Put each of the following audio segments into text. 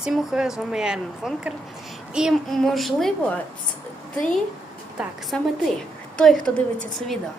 Всім ухаю, з вами я Ерн Фонкер. І можливо, ти, так, саме ти, той, хто дивиться це відео,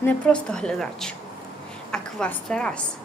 не просто глядач, а квас Тарас.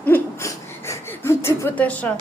Ну, типу те, що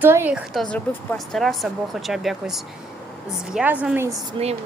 той, хто зробив квас Тарас, або хоча б якось зв'язаний з ним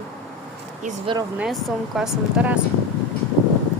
із виробництвом квасом Тараса.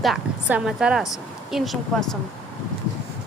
Так, саме Тарасом. Іншим квасом.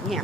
Ні.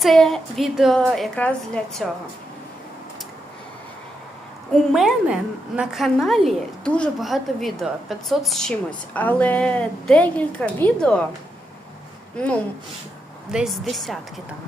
Це відео якраз для цього. У мене на каналі дуже багато відео, 500 з чимось, але декілька відео, ну, десь десятки там,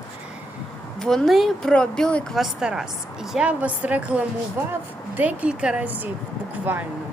вони про білий квас Тарас. Я вас рекламував декілька разів буквально.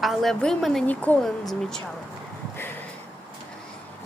Але ви мене ніколи не замічали.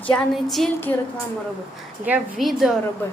Я не тільки рекламу робив, я відео робив.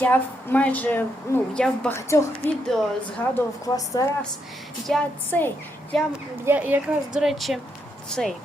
Я майже ну я в багатьох відео згадував клас Тарас. Я цей. Я, я якраз, до речі, цей.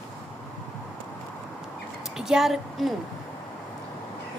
Я ну.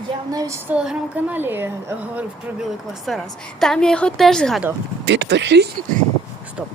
Я навіть в телеграм-каналі говорив про білий клас Тарас. Там я його теж згадував. Підпишись, Стоп.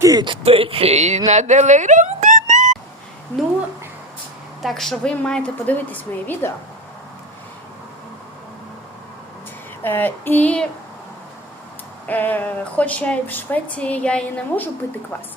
підпишись на телеграм. Ну, так що ви маєте подивитись моє відео. Е, і е, хоч я і в Швеції я і не можу пити квас,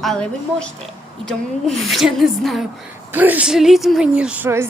але ви можете. І тому я не знаю, пришліть мені щось.